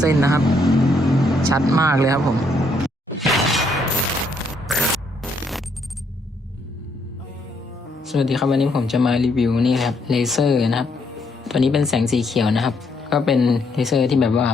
เส้นนะครับ ชัดมากเลยครับผมสวัสดีครับวันนี้ผมจะมารีวิวนี่ครับเลเซอร์นะครับ ตัวนี้เป็นแสงสีเขียวนะครับ ก็เป็นเลเซอร์ที่แบบว่า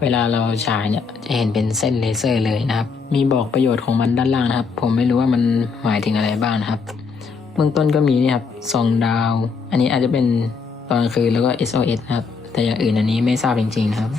เวลาเราฉายเนี่ยจะเห็นเป็นเส้นเลเซอร์เลยนะครับ มีบอกประโยชน์ของมันด้านล่างนะครับ ผมไม่รู้ว่ามันหมายถึงอะไรบ้างนะครับ เบื้องต้นก็มีนี่ครับส่องดาว อันนี้อาจจะเป็นตอนคืนแล้วก็ SOS นะครับ แต่อย่างอื่นอันนี้ไม่ทราบจริงๆนะครับ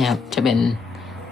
นี่ครับจะเป็น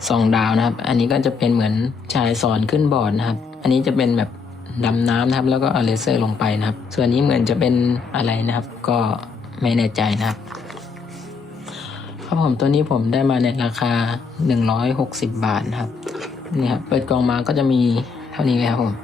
สองดาวนะครับ อันนี้ก็จะเป็นเหมือนฉายสอนขึ้นบอร์ดนะครับ อันนี้จะเป็นแบบดำน้ำนะครับ แล้วก็เอาเลเซอร์ลงไปนะครับ ส่วนนี้เหมือนจะเป็นอะไรนะครับ ก็ไม่แน่ใจนะครับครับผมตัวนี้ผมได้มาในราคา 160 บาทนะครับนี่ครับเปิดกล่องมาก็จะมีเท่านี้เลยครับผม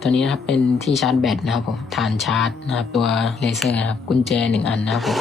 ตัวนี้นะครับเป็นที่ชาร์จแบตนะครับผมฐานชาร์จนะครับตัวเลเซอร์นะครับกุญแจหนึ่งอันนะครับผม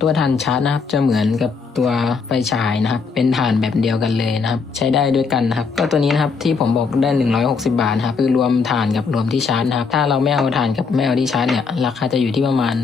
ตัวฐานชาร์จนะครับจะเหมือนกับตัวไฟฉายนะครับ เป็นฐานแบบเดียวกันเลยนะครับ ใช้ได้ด้วยกันนะครับ ก็ตัวนี้นะครับที่ผมบอกได้ 160 บาทครับคือรวมฐานกับรวมที่ชาร์จนะครับ ถ้าเราไม่เอาฐานกับไม่เอาที่ชาร์จเนี่ยราคาจะอยู่ที่ประมาณ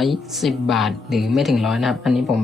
110 บาท หรือไม่ถึงร้อยนะครับ อันนี้ผม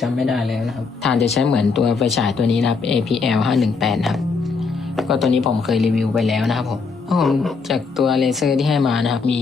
จำไม่ได้แล้วนะครับ ฐานจะใช้เหมือนตัวไฟฉายตัวนี้นะครับ APL 518นะครับ ก็ตัวนี้ผมเคยรีวิวไปแล้วนะครับผมผมจากตัวเลเซอร์ที่ให้มานะครับ มี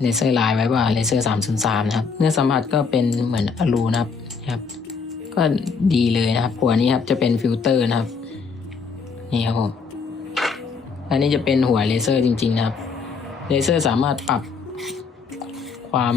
เลเซอร์ลายไว้ว่าเลเซอร์303นะครับ เนื้อสัมผัสก็เป็นเหมือนอลูนะครับนะครับ ก็ดีเลยนะครับหัวนี้ครับจะเป็นฟิลเตอร์นะครับ นี่ครับผมอันนี้จะเป็นหัวเลเซอร์จริง ๆ นะครับ เลเซอร์สามารถปรับความ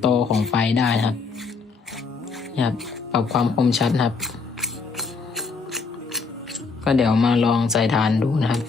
โตของไฟได้นะครับนะครับ ปรับความคมชัดนะครับ ก็เดี๋ยวมาลองใส่ฐานดูนะครับ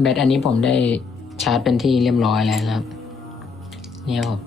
แบตอันนี้ผมได้ชาร์จเป็นที่เรียบร้อยแล้วนะครับเนี่ยครับ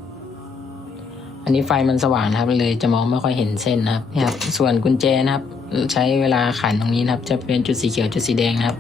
อันนี้ไฟมันสว่างนะครับ เลยจะมองไม่ค่อยเห็นเส้นนะครับนี่ครับ ส่วนกุญแจนะครับ ใช้เวลาขันตรงนี้นะครับ จะเป็นจุดสีเขียวจุดสีแดงนะครับ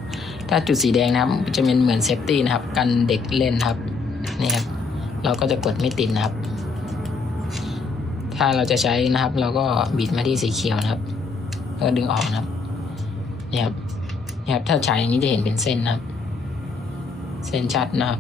ถ้าจุดสีแดงนะครับ จะเป็นเหมือนเซฟตี้นะครับ กันเด็กเล่นครับนี่ครับ เราก็จะกดไม่ติดนะครับ ถ้าเราจะใช้นะครับ เราก็บิดมาที่สีเขียวนะครับแล้วดึงออกนะครับ นี่ยครับเนี่ยครับถ้าฉายอย่างนี้จะเห็นเป็นเส้นนะครับ เส้นชัดนะครับ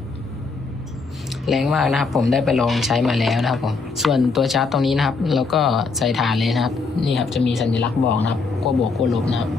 แรงมากนะครับ ผมได้ไปลองใช้มาแล้วนะครับผมส่วนตัวชาร์จตรงนี้นะครับเราก็ใส่ฐานเลยนะครับ นี่ครับจะมีสัญลักษณ์บอกนะครับขั้วบวกขั้วลบนะครับ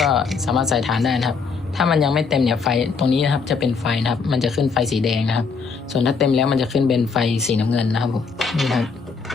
ก็สามารถใส่ฐานได้นะครับ ถ้ามันยังไม่เต็มเนี่ยไฟตรงนี้นะครับ จะเป็นไฟนะครับ มันจะขึ้นไฟสีแดงนะครับ ส่วนถ้าเต็มแล้วมันจะขึ้นเป็นไฟสีน้ำเงินนะครับผมนี่ครับ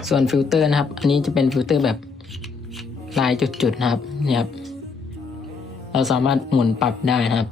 ส่วนฟิลเตอร์นะครับ อันนี้จะเป็นฟิลเตอร์แบบลายจุดๆนะครับเนี่ยครับ เราสามารถหมุนปรับได้นะครับ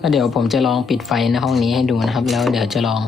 ก็เดี๋ยวผมจะลองปิดไฟในห้องนี้ให้ดูนะครับ แล้วเดี๋ยวจะลอง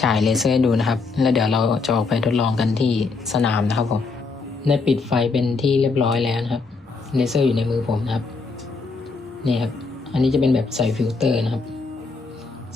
ฉายเลเซอร์ให้ดูนะครับ แล้วเดี๋ยวเราจะออกไปทดลองกันที่สนามนะครับผมได้ปิดไฟเป็นที่เรียบร้อยแล้วนะครับเลเซอร์อยู่ในมือผมนะครับนี่ครับ อันนี้จะเป็นแบบใส่ฟิลเตอร์นะครับ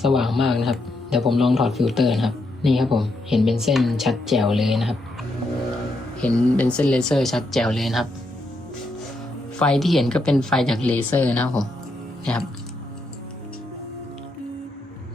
สว่างมากนะครับ เดี๋ยวผมลองถอดฟิลเตอร์นะครับ นี่ครับผม เห็นเป็นเส้นชัดแจ๋วเลยนะครับ ห็นเป็นเส้นเลเซอร์ชัดแจ๋วเลยนะครับ ไฟที่เห็นก็เป็นไฟจากเลเซอร์นะครับผมนะครับ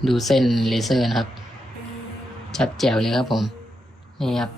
ดูเส้นเลเซอร์นะครับ ชัดแจ๋วเลยครับผม นี่ครับ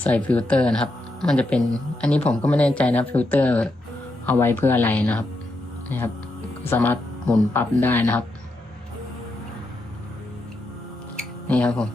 ใส่ฟิลเตอร์นะครับ มันจะเป็น อันนี้ผมก็ไม่แน่ใจนะฟิลเตอร์เอาไว้เพื่ออะไรนะครับนี่ครับ สามารถหมุนปรับได้นะครับ นี่ครับผม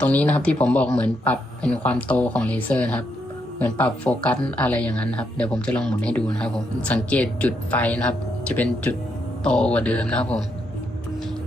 ตรงนี้นะครับที่ผมบอกเหมือนปรับเป็นความโตของเลเซอร์นะครับเหมือนปรับโฟกัสอะไรอย่างนั้นครับ เดี๋ยวผมจะลองหมุนให้ดูนะครับผม สังเกตจุดไฟนะครับ จะเป็นจุดโตกว่าเดิมนะครับผม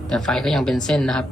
แต่ไฟก็ยังเป็นเส้นนะครับ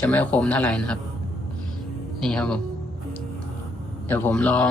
จะไม่คมเท่าไหร่นะครับ นี่ครับผม เดี๋ยวผมลอง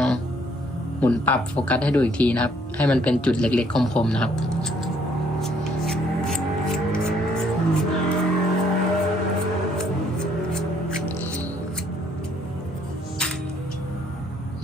หมุนปรับโฟกัสให้ดูอีกทีนะครับ ให้มันเป็นจุดเล็กๆคมๆนะครับ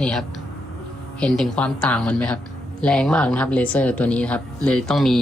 นี่ครับ เห็นถึงความต่างมันไหมครับ แรงมากนะครับเลเซอร์ตัวนี้นะครับ เลยต้องมี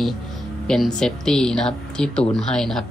เป็นเซฟตี้นะครับ ที่ตูนให้นะครับ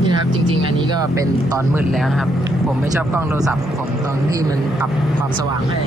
นี่นะครับจริง ๆ อันนี้ก็เป็นตอนมืดแล้วนะครับ ผมไม่ชอบกล้องโทรศัพท์ผมตอนที่มันปรับความสว่างให้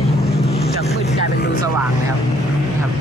จากมืดกลายเป็นดูสว่างเลยครับนะครับ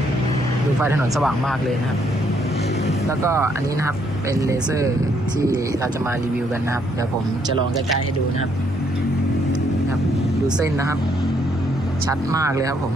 ดูไฟถนนสว่างมากเลยนะครับ แล้วก็อันนี้นะครับเป็นเลเซอร์ที่เราจะมารีวิวกันนะครับ เดี๋ยวผมจะลองใกล้ๆให้ดูนะครับนะครับ ดูเส้นนะครับ ชัดมากเลยครับผม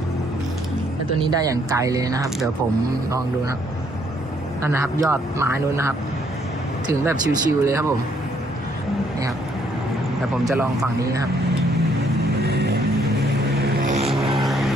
และตัวนี้ได้อย่างไกลเลยนะครับ เดี๋ยวผมลองดูนะครับนั่นนะครับ ยอดไม้นู้นนะครับ ถึงแบบชิวๆเลยครับผมนี่ครับเดี๋ยวผมจะลองฝั่งนี้นะครับ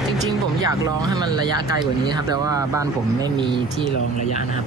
จริงๆ ผมอยากลองให้มันระยะไกลกว่านี้ครับ แต่ว่าบ้านผมไม่มีที่รองระยะนะครับ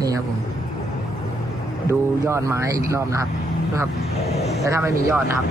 นี่ครับผม ดูยอดไม้อีกรอบนะครับดูครับแต่ถ้าไม่มียอดนะครับ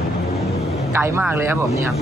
ไกลมากเลยครับผมนี่ครับ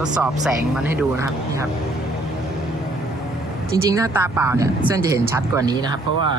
ทดสอบแสงมันให้ดูนะครับนี่ครับ จริง ๆ ถ้าตาเปล่าเนี่ย เส้นจะเห็นชัดกว่านี้นะครับ เพราะว่า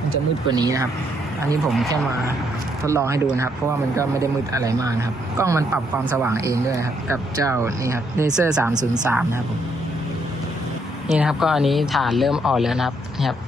มันจะมืดกว่านี้นะครับ อันนี้ผมแค่มาทดลองให้ดูนะครับ เพราะว่ามันก็ไม่ได้มืดอะไรมากนะครับกล้องมันปรับความสว่างเองด้วยครับ กับเจ้านี่ครับเลเซอร์303 นะครับผมนี่นะครับ ก็อันนี้ฐานเริ่มอ่อนแล้วนะครับนี่ครับ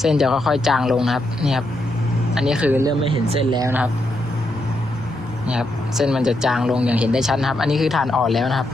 เส้นจะค่อยๆจางลงนะครับนี่ครับ อันนี้คือเริ่มไม่เห็นเส้นแล้วนะครับ นี่ครับเส้นมันจะจางลงอย่างเห็นได้ชัดนะครับ อันนี้คือฐานอ่อนแล้วนะครับ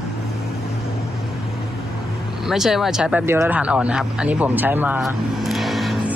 ไม่ใช่ว่าใช้แป๊บเดียวแล้วฐานอ่อนนะครับ อันนี้ผมใช้มา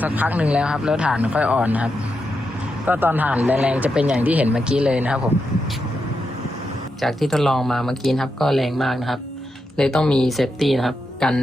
สักพักหนึ่งแล้วครับ แล้วฐานค่อยอ่อนนะครับ ก็ตอนฐานแรงๆจะเป็นอย่างที่เห็นเมื่อกี้เลยนะครับผมจากที่ทดลองมาเมื่อกี้ครับ ก็แรงมากนะครับ เลยต้องมีเซฟตี้นะครับ กัน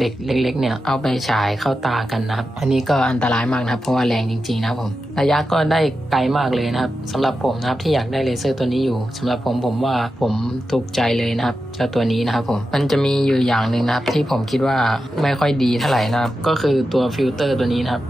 เด็กเล็กๆเนี่ยเอาไปฉายเข้าตากันนะครับ อันนี้ก็อันตรายมากนะครับ เพราะว่าแรงจริงๆนะครับผมระยะก็ได้ไกลมากเลยนะครับสำหรับผมนะครับที่อยากได้เลเซอร์ตัวนี้อยู่สำหรับผมผมว่าผมถูกใจเลยนะครับเจ้าตัวนี้นะครับผมมันจะมีอยู่อย่างหนึ่งนะครับ ที่ผมคิดว่าไม่ค่อยดีเท่าไหร่นะครับ ก็คือตัวฟิลเตอร์ตัวนี้นะครับ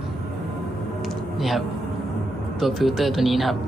นี่ครับตัวฟิลเตอร์ตัวนี้นะครับ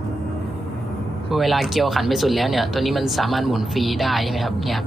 เวลาเกี่ยวขันไปสุดแล้วเนี่ย ตัวนี้มันสามารถหมุนฟรีได้ใช่ไหมครับเนี่ย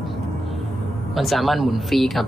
มันสามารถหมุนฟรีกับ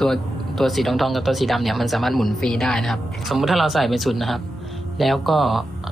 ตัว ตัวสีทองทองกับตัวสีดำเนี่ยมันสามารถหมุนฟรีได้นะครับ สมมุติถ้าเราใส่ไปสุดนะครับ แล้วก็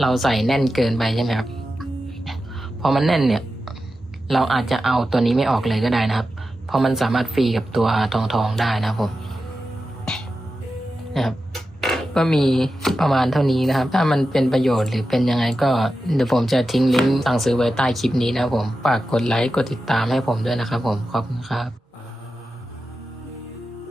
เราใส่แน่นเกินไปใช่ไหมครับ พอมันแน่นเนี่ย เราอาจจะเอาตัวนี้ไม่ออกเลยก็ได้นะครับ เพราะมันสามารถฟรีกับตัวทองทองได้นะครับผมนะครับก็มีประมาณเท่านี้นะครับ ถ้ามันเป็นประโยชน์หรือเป็นยังไงก็เดี๋ยวผมจะทิ้งลิงก์สั่งซื้อไว้ใต้คลิปนี้นะครับผม ฝากกดไลค์กดติดตามให้ผมด้วยนะครับผม ขอบคุณครับ